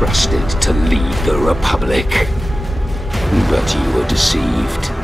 trusted to lead the Republic. But you were deceived.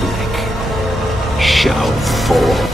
Republic shall fall.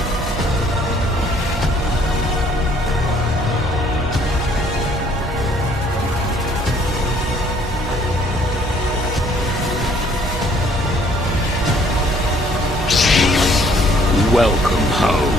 Welcome home.